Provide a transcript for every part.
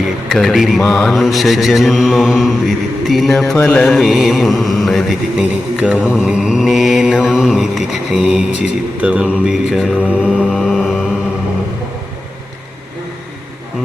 ఎక్కడి మానుష జన్మం విత్తిన ఫలమేమున్నది నిక్కము నిన్నే నమ్మితి నీ చిత్తం వికను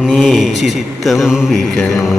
నీ చిత్తం వికను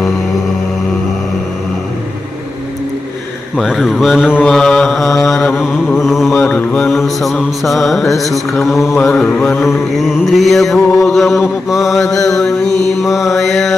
మరువను ఆహారమును మరువను సంసార సుఖము మరువను ఇంద్రియ భోగము మాధవని మాయా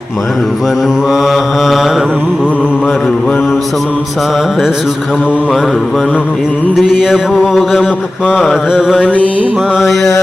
మరువను ఆహారమును మరువను సంసార సుఖము మరువను ఇంద్రియ భోగము మాధవని మాయా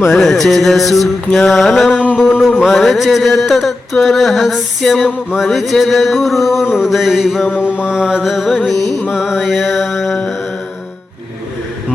మరచెద సుజ్ఞానంబును మరచెద తత్వరహస్యము మరిచెద గురువును దైవము మాధవని మాయా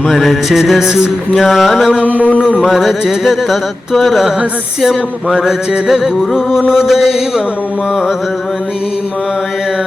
మరచెద సుజ్ఞానమును మరచెద తత్వరహస్యము మరచెద గురువును దైవము మాధవని మాయా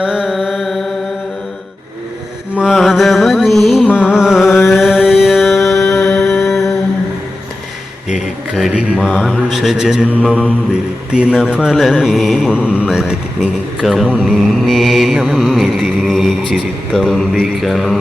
మాధవని మాయా మానుష జన్మం వ్యక్తిన ఫలమేమున్నది నిక్కము నిన్నే నమ్మితి నీ చిత్తం వికను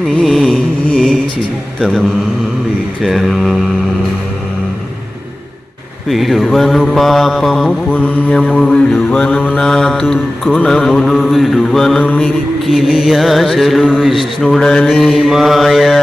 నీ చిత్తం వికను విడువను పాపము పుణ్యము విడువను నా దుర్గుణములు విడువను మిక్కిలి ఆశలు విష్ణుడని మాయా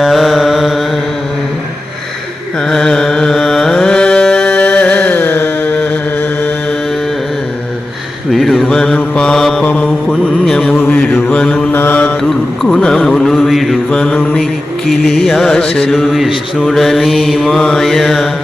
విడువను పాపము పుణ్యము విడువను నా దుర్గుణములు విడువను మిక్కిలి ఆశలు విష్ణుడని మాయా.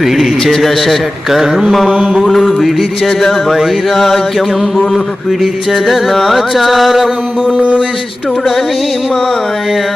విడిచెద షట్కర్మంబులు విడిచెద వైరాగ్యంబును విడిచెద నాచారంబును విష్ణుడని మాయా.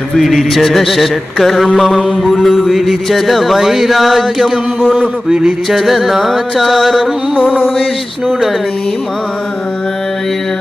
విడిచద షట్కర్మంబులు విడిచద వైరాగ్యంబును విడిచద నాచారంబును విష్ణుడని మాయా.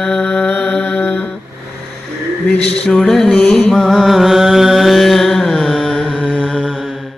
విష్ణుడని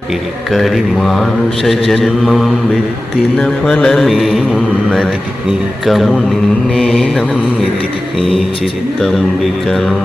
ఇక్కడి మానుష జన్మం వెత్తిన ఫలమేమున్నది? నిక్కము నిన్నే నమ్మితి నీ చిత్తంబికను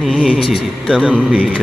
నీ చిత్తంబిక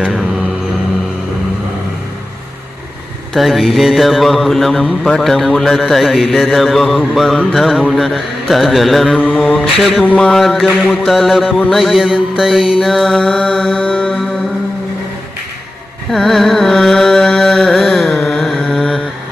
తగిలెద బహుళం పటముల తగిలెద బహుబంధముల తగలను మోక్షపు మార్గము తలపున ఎంతైనా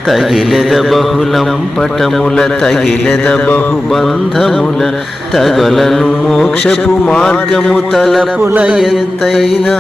తగిలెద బహుళం పటముల తగిలెద బహుబంధముల తగలను మోక్షపు మార్గము తలపుల ఎంతైనా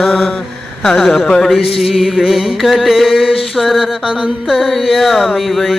అగపడి శ్రీ వెంకటేశ్వర అంతర్యామివై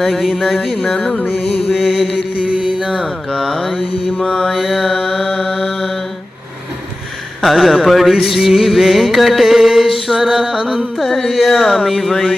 నగి నగి నను నీవేలితివి నా కాయి మాయా అగపడి శ్రీ వెంకటేశ్వర అంతర్యామివై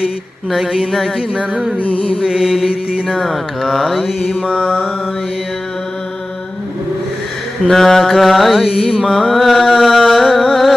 నగి నగి నను నీవేలితి నా కాయి మాయా నా కాయి మాయా